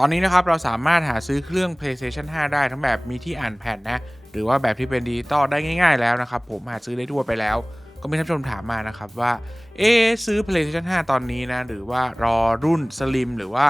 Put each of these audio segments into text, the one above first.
ตอนนี้นะครับเราสามารถหาซื้อเครื่อง PlayStation 5 ได้ทั้งแบบมีที่อ่านแผ่นนะหรือว่าแบบที่เป็นดิจิตอลได้ง่าย ๆแล้วนะครับผมหาซื้อได้ทั่วไปแล้ว ก็มีท่านผู้ชมถามมานะครับว่าเอ๊ซื้อ PlayStation 5 ตอนนี้นะหรือว่ารอรุ่น Slim หรือว่า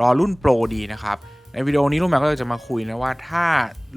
รอรุ่น Pro ดีนะครับในวิดีโอนี้ลุงแมวก็จะมาคุยนะว่าถ้า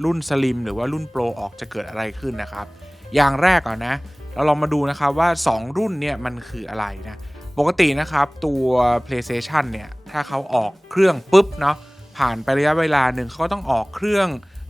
รุ่น Slim หรือว่ารุ่น Pro ออกจะเกิดอะไรขึ้นนะครับอย่างแรกก่อนนะเราลองมาดูนะครับว่า 2 รุ่นเนี่ยมันคืออะไรนะ ปกตินะครับตัว PlayStation เนี่ย ถ้าเขาออกเครื่องปุ๊บเนาะผ่านไประยะเวลาหนึ่งเขาก็ต้องออกเครื่อง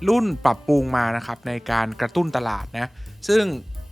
รุ่นปรับปรุงมานะครับในการกระตุ้นตลาดนะซึ่ง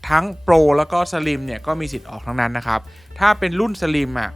ทั้ง Pro แล้วก็ Slim เนี่ยก็มีสิทธิ์ออกทั้งนั้นนะครับ ถ้าเป็นรุ่น Slim อะ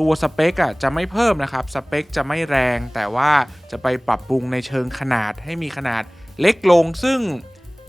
ตัวสเปคอะจะไม่เพิ่มนะครับสเปคจะไม่แรง แต่ว่าจะไปปรับปรุงในเชิงขนาดให้มีขนาดเล็กลง ซึ่ง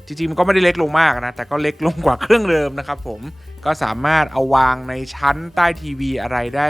จริงๆมันก็ไม่ได้เล็กลงมากนะแต่ก็เล็กลงกว่าเครื่องเดิมนะครับผม ก็สามารถเอาวางในชั้นใต้ทีวีอะไรได้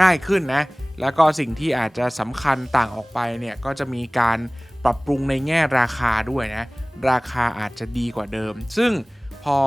ง่ายขึ้นนะ แล้วก็สิ่งที่อาจจะสำคัญต่างออกไปเนี่ยก็จะมีการปรับปรุงในแง่ราคาด้วยนะ ราคาอาจจะดีกว่าเดิม ซึ่งพอ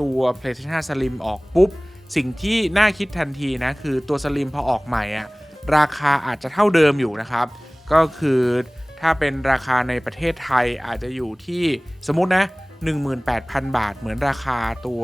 ตัว PlayStation 5 Slim ออกปุ๊บ สิ่งที่น่าคิดทันทีนะ คือตัว Slim พอออกใหม่อะราคาอาจจะเท่าเดิมอยู่นะครับ ก็คือถ้าเป็นราคาในประเทศไทยอาจจะอยู่ที่สมมตินะ 18,000 บาท เหมือนราคาตัว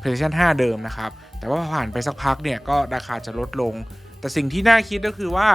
PlayStation 5 เดิมนะครับ แต่ว่าผ่านไปสักพักเนี่ยก็ราคาจะลดลง แต่สิ่งที่น่าคิดก็คือว่า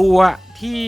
ตัวที่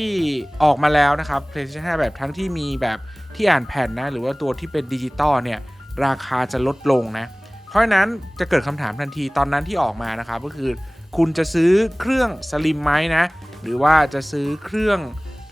ออกมาแล้วนะครับ PlayStation 5 แบบทั้งที่มีแบบที่อ่านแผ่นนะ หรือว่าตัวที่เป็นดิจิตอลเนี่ยราคาจะลดลงนะ เพราะฉะนั้นจะเกิดคำถามทันทีตอนนั้นที่ออกมานะครับ ก็คือคุณจะซื้อเครื่องสลิมไหมนะ หรือว่าจะซื้อเครื่อง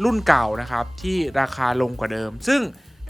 รุ่นเก่านะครับ ที่ราคาลงกว่าเดิม ซึ่ง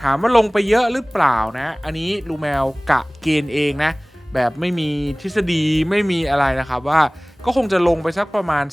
ถามว่าลงไปเยอะหรือเปล่านะ อันนี้ลูแมวกะเกณฑ์เองนะ แบบไม่มีทฤษฎีไม่มีอะไรนะครับว่าก็คงจะลงไปสักประมาณ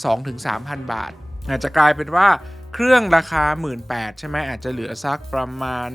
2-3,000 บาท อาจจะกลายเป็นว่าเครื่องราคา 18,000ใช่ไหมอาจจะเหลือสักประมาณ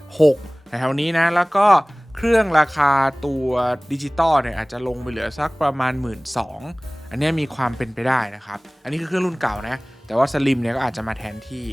16,000แถวนี้นะแล้วก็เครื่องราคาตัวดิจิตอลเนี่ยอาจจะลงไปเหลือสักประมาณ 12,000อันนี้มีความเป็นไปได้นะครับ อันนี้คือเครื่องรุ่นเก่านะ แต่ว่าสลิมเนี่ยก็อาจจะมาแทนที่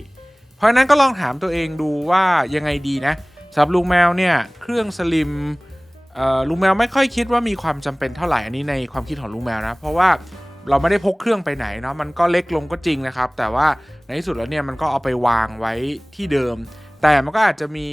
เพราะฉะนั้นก็ลองถามตัวเองดูว่ายังไงดีนะสำหรับลุงแมวเนี่ยเครื่องสลิม ลุงแมวไม่ค่อยคิดว่ามีความจำเป็นเท่าไหร่อันนี้ในความคิดของลุงแมวนะ เพราะว่าเราไม่ได้พกเครื่องไปไหนเนาะมันก็เล็กลงก็จริงนะครับ แต่ว่าในที่สุดแล้วเนี่ยมันก็เอาไปวางไว้ที่เดิม แต่มันก็อาจจะมี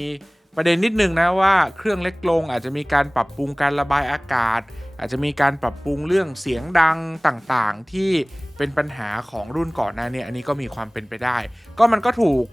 ประเด็นนิดนึงนะว่าเครื่องเล็กลง อาจจะมีการปรับปรุงการระบายอากาศ อาจจะมีการปรับปรุงเรื่องเสียงดังต่างๆ ที่เป็นปัญหาของรุ่นก่อนหน้านี้อันนี้ก็มีความเป็นไปได้ ก็มันก็ถูก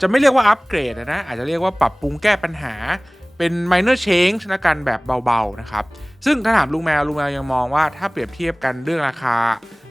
จะไม่เรียกว่าอัปเกรดนะอาจจะเรียกว่าปรับปรุงแก้ปัญหา เป็น minor change นะกันแบบเบาๆนะครับ ซึ่งถ้าถามลุงแมวลุงแมวยังมองว่าถ้าเปรียบเทียบกันเรื่องราคา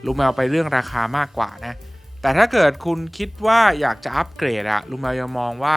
ลุงแมวไปเรื่องราคามากกว่านะ แต่ถ้าเกิดคุณคิดว่าอยากจะอัปเกรดอะลุงแมวยังมองว่า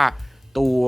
ตัว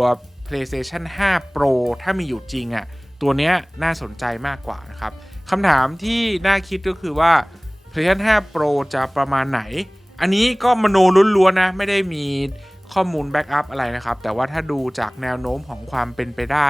PlayStation 5 Pro ถ้ามีอยู่จริงอะตัวเนี้ยน่าสนใจมากกว่านะครับคำถามที่น่าคิดก็คือว่า PlayStation 5 Pro จะประมาณไหน อันนี้ก็มโนล้วนๆนะไม่ได้มี ข้อมูลแบ็กอัพอะไรนะครับ แต่ว่าถ้าดูจากแนวโน้มของความเป็นไปได้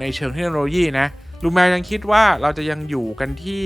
ในเชิงเทคโนโลยีนะลูแมวยังคิดว่าเราจะยังอยู่กันที่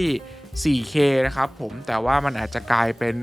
4K นะครับผมแต่ว่ามันอาจจะกลายเป็น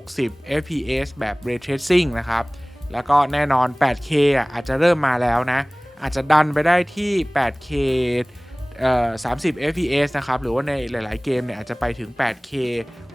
60 fps แบบ ray tracing นะครับ แล้วก็แน่นอน 8K อะอาจจะเริ่มมาแล้วนะ อาจจะดันไปได้ที่ 8K 30 fps นะครับ หรือว่าในหลาย ๆ เกมเนี่ยอาจจะไปถึง 8K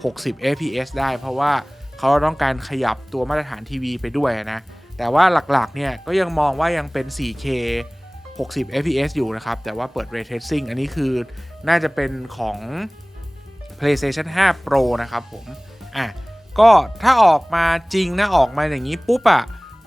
60 fps ได้ เพราะว่าเขาต้องการขยับตัวมาตรฐานทีวีไปด้วยนะ แต่ว่าหลักๆเนี่ยก็ยังมองว่ายังเป็น 4K 60 fps อยู่นะครับ แต่ว่าเปิด ray tracing อันนี้คือน่าจะเป็นของ PlayStation 5 Pro นะครับผม อะ ก็ถ้าออกมาจริงนะ ออกมาอย่างนี้ปุ๊บอะ่ะ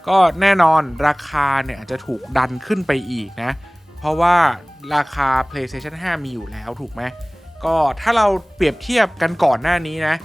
ก็แน่นอนราคาเนี่ยอาจจะถูกดันขึ้นไปอีกนะ เพราะว่าราคา PlayStation 5 มีอยู่แล้วถูกไหม ก็ถ้าเราเปรียบเทียบกันก่อนหน้านี้นะ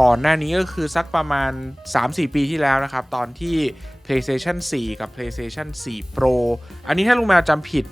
ก่อนหน้านี้ก็คือสักประมาณ 3-4 ปีที่แล้วนะครับ ตอนที่ PlayStation 4 กับ PlayStation 4 Pro อันนี้ถ้าลุงแมวจำผิด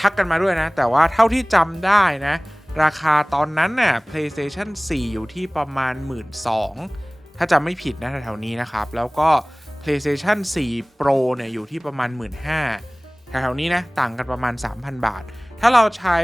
ทักกันมาด้วยนะ แต่ว่าเท่าที่จำได้นะ ราคาตอนนั้นน่ะ PlayStation 4 อยู่ที่ประมาณ 1 2 0 0 0ถ้าจำไม่ผิดนะแถวๆนี้นะครับ แล้วก็ PlayStation 4 Pro เนี่ยอยู่ที่ประมาณ 1 5 0 0 0แถวๆนี้นะ ต่างกันประมาณ 3,000 บาท ถ้าเราใช้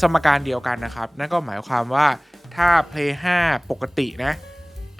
สมการเดียวกันนะครับ นั่นก็หมายความว่า ถ้า Play 5 ปกตินะ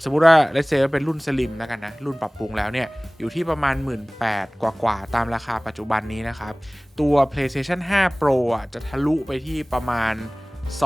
สมมุติว่าเลเซเป็นรุ่นสลิมแล้วกันนะ รุ่นปรับปรุงแล้วเนี่ย อยู่ที่ประมาณ 18,000 กว่ากว่าตามราคาปัจจุบันนี้นะครับ ตัว PlayStation 5 Pro อะจะทะลุไปที่ประมาณ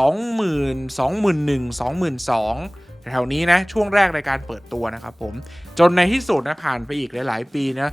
20,000 21,000 22,000แถวนี้นะช่วงแรกในการเปิดตัวนะครับผมจนในที่สุดนะผ่านไปอีกหลาย ๆ ปีนะ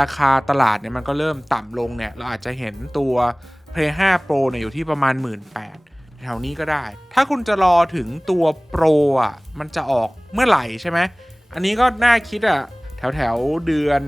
ราคาตลาดเนี่ยมันก็เริ่มต่ำลงเนี่ยเราอาจจะเห็นตัว Play 5 Pro เนี่ยอยู่ที่ประมาณ 1 8 0 0 0 แถวนี้ก็ได้ ถ้าคุณจะรอถึงตัว Pro อะมันจะออกเมื่อไหร่ใช่ไหมอันนี้ก็น่าคิดอะแถวแถวๆเดือน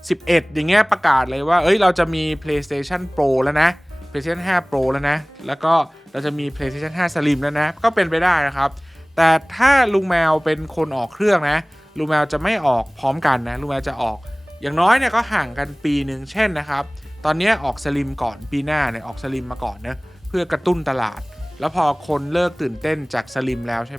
11 อย่างเงี้ยประกาศเลยว่า เอ้ยเราจะมี PlayStation Pro แล้วนะ PlayStation 5 Pro แล้วนะ แล้วก็เราจะมี PlayStation 5 Slim แล้วนะ ก็เป็นไปได้นะครับ แต่ถ้าลุงแมวเป็นคนออกเครื่องนะ ลุงแมวจะไม่ออกพร้อมกันนะ ลุงแมวจะออก อย่างน้อยเนี่ยก็ห่างกันปีหนึ่งเช่นนะครับ ตอนนี้ออกสลิมก่อนปีหน้าเนี่ยออกสลิมมาก่อนเนะเพื่อกระตุ้นตลาด แล้วพอคนเลิกตื่นเต้นจากสลิมแล้วใช่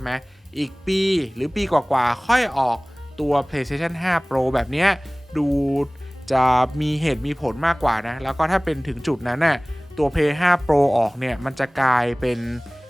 ไหมอีกปีหรือปีกว่าๆ ค่อยออกตัว PlayStation 5 Pro แบบนี้ดูจะมีเหตุมีผลมากกว่านะ แล้วก็ถ้าเป็นถึงจุดนั้นน่ะตัว Play 5 Pro ออกเนี่ย มันจะกลายเป็น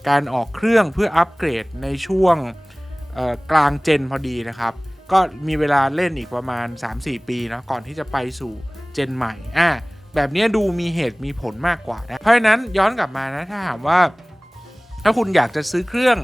การออกเครื่องเพื่ออัปเกรดในช่วงกลางเจนพอดีนะครับ ก็มีเวลาเล่นอีกประมาณ 3-4 ปีนะก่อนที่จะไปสู่เจนใหม่อะแบบนี้ดูมีเหตุมีผลมากกว่านะ เพราะฉะนั้นย้อนกลับมานะ ถ้าถามว่า ถ้าคุณอยากจะซื้อเครื่อง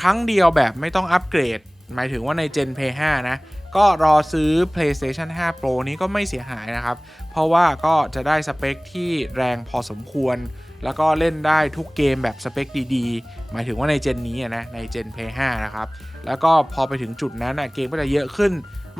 ครั้งเดียวแบบไม่ต้องอัปเกรด หมายถึงว่าใน Gen Play 5 นะ ก็รอซื้อ PlayStation 5 Pro นี้ก็ไม่เสียหายนะครับ เพราะว่าก็จะได้สเปคที่แรงพอสมควร แล้วก็เล่นได้ทุกเกมแบบสเปคดีๆ หมายถึงว่าในเจนนี้นะใน Gen Play 5 นะครับ แล้วก็พอไปถึงจุดนั้นอะเกมก็จะเยอะขึ้น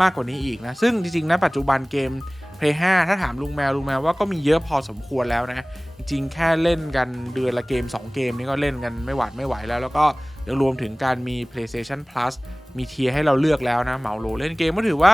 มากกว่านี้อีกนะ ซึ่งจริงๆนะปัจจุบันเกม Play 5 ถ้าถามลุงแมวลุงแมวว่าก็มีเยอะพอสมควรแล้วนะ จริงแค่เล่นกันเดือนละเกม 2 เกมนี่ก็เล่นกันไม่หวาดไม่ไหวแล้ว แล้วก็ยังรวมถึงการมี PlayStation Plus มีเทียให้เราเลือกแล้วนะเหมาโลเล่นเกมก็ถือว่า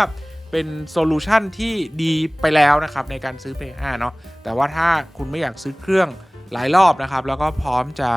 เป็นโซลูชันที่ดีไปแล้วนะครับในการซื้อ Play 5 เนาะแต่ว่าถ้าคุณไม่อยากซื้อเครื่องหลายรอบนะครับ แล้วก็พร้อมจะ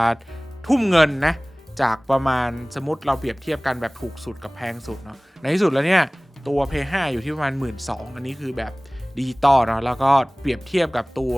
ทุ่มเงินนะจากประมาณสมมติเราเปรียบเทียบกันแบบถูกสุดกับแพงสุดเนาะในที่สุดแล้วเนี่ยตัว Play 5 อยู่ที่ประมาณ 1 2ื่นอันนี้คือแบบ ดิจิตอลเนาะแล้วก็เปรียบเทียบกับตัว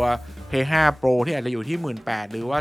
Play 5 Pro ที่อาจจะอยู่ที่ 1 8ื่นหรือว่า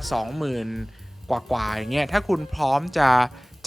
20,000 กว่าๆอย่างเงี้ยถ้าคุณพร้อมจะ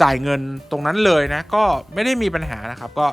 จ่ายเงินตรงนั้นเลยนะ ก็ไม่ได้มีปัญหานะครับ ก็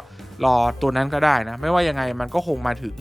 รอตัวนั้นก็ได้นะ ไม่ว่ายังไงมันก็คงมาถึง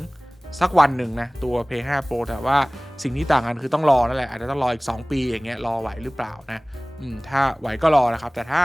สักวันหนึ่งนะ ตัว Play 5 Pro แต่ว่าสิ่งที่ต่างกันคือต้องรอนั่นแหละ อาจจะต้องรออีก 2 ปีอย่างเงี้ยรอไหวหรือเปล่านะอืมถ้าไหวก็รอนะครับ แต่ถ้า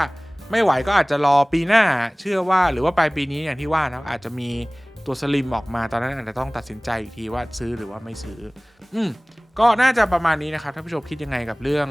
ไม่ไหวก็อาจจะรอปีหน้าเชื่อว่าหรือว่าปลายปีนี้อย่างที่ว่านะอาจจะมี ตัวสลิมออกมาตอนนั้นอาจจะต้องตัดสินใจอีกทีว่าซื้อหรือว่าไม่ซื้อ อืมก็น่าจะประมาณนี้นะครับท่านผู้ชมคิดยังไงกับเรื่อง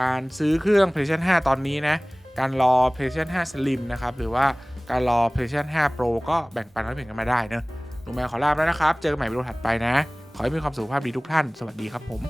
การซื้อเครื่อง PlayStation 5 ตอนนี้นะ การรอ PlayStation 5 Slim นะครับ หรือว่าการรอ PlayStation 5 Pro ก็แบ่งปันความเห็นกันมาได้เนอะลุงแมวขอลาไปแล้วนะครับ เจอกันใหม่วิดีโอถัดไปนะ ขอให้มีความสุขภาพดีทุกท่าน สวัสดีครับผม